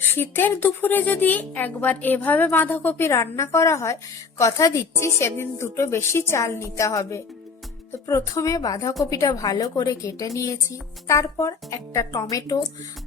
শীতের দুপুরে যদি একবার এভাবে বাঁধাকপি রান্না করা হয়, কথা দিচ্ছি সেদিন দুটো বেশি চাল নিতে হবে। তো প্রথমে বাঁধাকপিটা ভালো করে কেটে নিয়েছি, তারপর একটা টমেটো,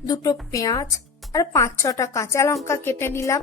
দুটো পেঁয়াজ আর পাঁচ ছটা কাঁচা লঙ্কা কেটে নিলাম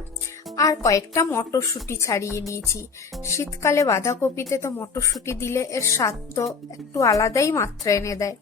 আর কয়েকটা মটরশুঁটি ছাড়িয়ে নিয়েছি। শীতকালে বাঁধাকপিতে তো মটরশুঁটি দিলে এর স্বাদ তো একটু আলাদাই মাত্রা এনে দেয়।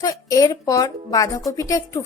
তো এরপর বাঁধাকপিটা একটু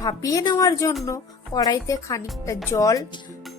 ভাপিয়ে নেওয়ার জন্য কড়াইতে খানিকটা জল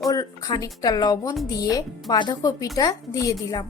ও খানিকটা লবণ দিয়ে বাঁধাকপিটা দিয়ে দিলাম।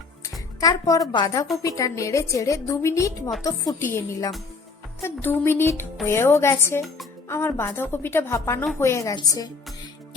তারপর বাঁধাকপিটা নেড়ে চেড়ে দু মিনিট মতো ফুটিয়ে নিলাম। তো দু মিনিট হয়েও গেছে, আমার বাঁধাকপিটা ভাপানো হয়ে গেছে।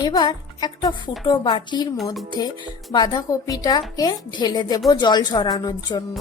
এবার একটা ফুটো বাটির মধ্যে বাঁধাকপিটাকে ঢেলে দেব জল ঝরানোর জন্য।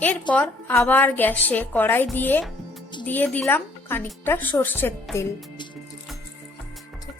এরপর আবার গ্যাসে কড়াই দিয়ে দিয়ে দিলাম খানিকটা সর্ষের তেল।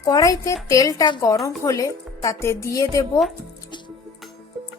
কড়াইতে তেলটা গরম হলে তাতে দিয়ে দেব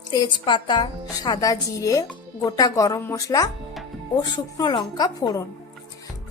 তেজপাতা, সাদা জিরে, গোটা গরম মশলা ও শুকনো লঙ্কা ফোড়ন।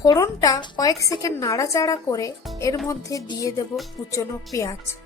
ফোড়নটা কয়েক সেকেন্ড নাড়াচাড়া করে এর মধ্যে দিয়ে দেব কুচনো পেঁয়াজ।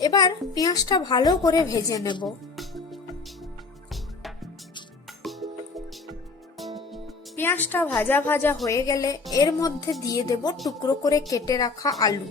এবার পেঁয়াজটা ভালো করে ভেজে নেব। পেঁয়াজটা ভাজা ভাজা হয়ে গেলে এর মধ্যে দিয়ে দেব টুকরো করে কেটে রাখা আলু।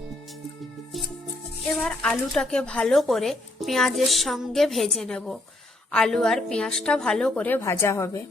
এবার আলুটাকে ভালো করে পেঁয়াজের সঙ্গে ভেজে নেব। আলু আর পেঁয়াজটা ভালো করে ভাজা হবে।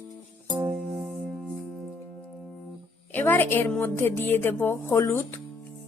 এবার এর মধ্যে দিয়ে দেব হলুদ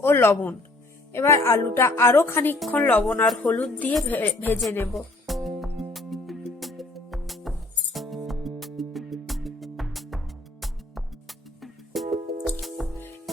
ও লবণ। এবার আলুটা আরও খানিকক্ষণ লবণ আর হলুদ দিয়ে ভেজে নেব।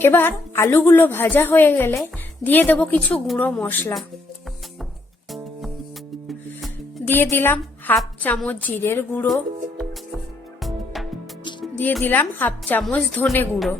এবার আলুগুলো ভাজা হয়ে গেলে দিয়ে দেব কিছু গুঁড়ো মশলা। দিয়ে দিলাম হাফ চামচ জিরের গুঁড়ো। দিয়ে দিলাম হাফ চামচ ধনে গুঁড়ো।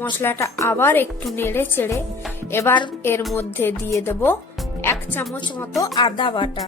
মশলাটা আবার একটু নেড়ে চেড়ে এবার এর মধ্যে দিয়ে দেব এক চামচ মতো আদা বাটা।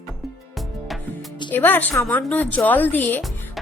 এবার সামান্য জল দিয়ে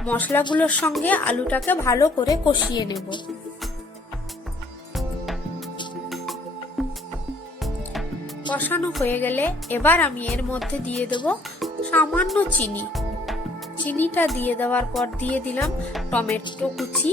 মশলাগুলোর সঙ্গে আলুটাকে ভালো করে কষিয়ে নেব। কষানো হয়ে গেলে এবার আমি এর মধ্যে দিয়ে দেব সামান্য চিনি। চিনিটা দিয়ে দেওয়ার পর দিয়ে দিলাম টমেটো কুচি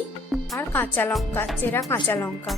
আর কাঁচা লঙ্কা, চেরা কাঁচা লঙ্কা।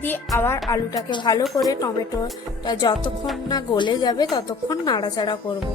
দিয়ে আবার আলুটাকে ভালো করে টমেটোটা যতক্ষণ না গলে যাবে ততক্ষণ নাড়াচাড়া করব।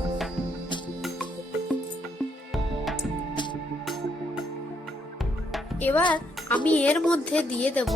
এবার আমি এর মধ্যে দিয়ে দেব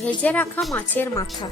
ভেজে রাখা মাছের মাথা।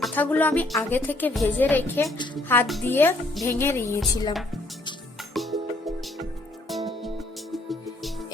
মাথাগুলো আমি আগে থেকে ভেজে রেখে হাত দিয়ে ভেঙে নিয়েছিলাম।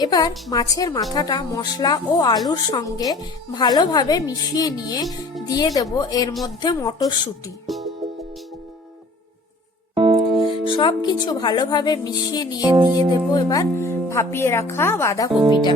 এবার মাছের মাথাটা মশলা ও আলুর সঙ্গে ভালোভাবে মিশিয়ে নিয়ে দিয়ে দেব এর মধ্যে মটরশুঁটি। সবকিছু ভালোভাবে মিশিয়ে নিয়ে দিয়ে দেব এবার ভাপিয়ে রাখা বাঁধাকপিটা।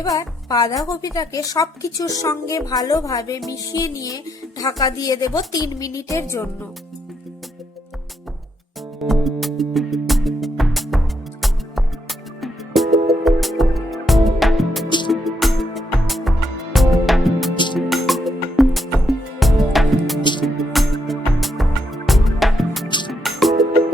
এবার বাঁধাকপিটাকে সবকিছুর সঙ্গে ভালোভাবে মিশিয়ে নিয়ে ঢাকা দিয়ে দেব তিন মিনিটের জন্য।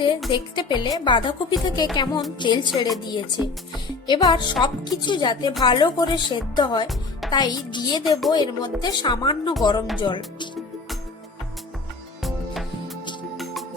ঢাকা দেখতে পেলে বাঁধাকপি থেকে কেমন তেল ছেড়ে দিয়েছে। এবার সব কিছু যাতে ভালো করে সেদ্ধ হয়, তাই দিয়ে দেব এর মধ্যে সামান্য গরম জল।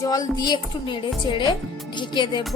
জল দিয়ে একটু নেড়ে চেড়ে ঢেকে দেব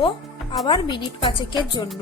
আবার মিনিট পাঁচেকের জন্য।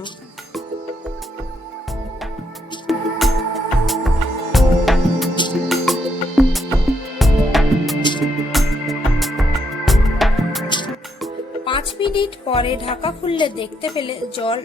মিনিট পরে ঢাকা খুললে দেখতে পেলে জল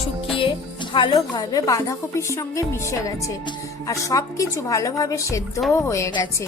শুকিয়ে ভালোভাবে বাঁধাকপির সঙ্গে মিশে গেছে আর সবকিছু ভালোভাবে সেদ্ধও হয়ে গেছে।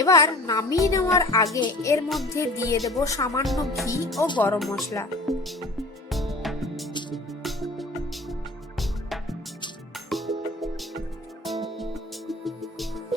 এবার নামিয়ে নেওয়ার আগে এর মধ্যে দিয়ে দেব সামান্য ঘি ও গরম মশলা।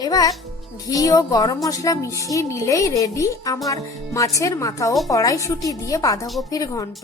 এবার ঘি ও গরম মশলা মিশিয়ে নিলেই রেডি আমার মাছের মাথা ও কড়াইশুঁটি দিয়ে বাঁধাকপির ঘন্ট।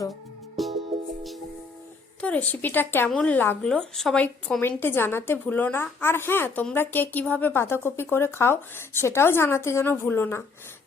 তো রেসিপিটা কেমন লাগল? সবাই কমেন্টে জানাতে ভুলো না। আর হ্যাঁ তোমরা কে কীভাবে বাঁধাকপি করে খাও সেটাও জানাতে যেন ভুলো না।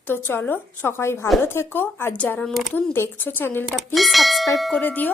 তো চলো, সবাই ভালো থেকো। আর যারা নতুন দেখছ চ্যানেলটা প্লিজ সাবস্ক্রাইব করে দিও।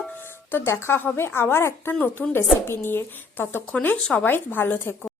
তো দেখা হবে আবার একটা নতুন রেসিপি নিয়ে। ততক্ষণে সবাই ভালো থেকো।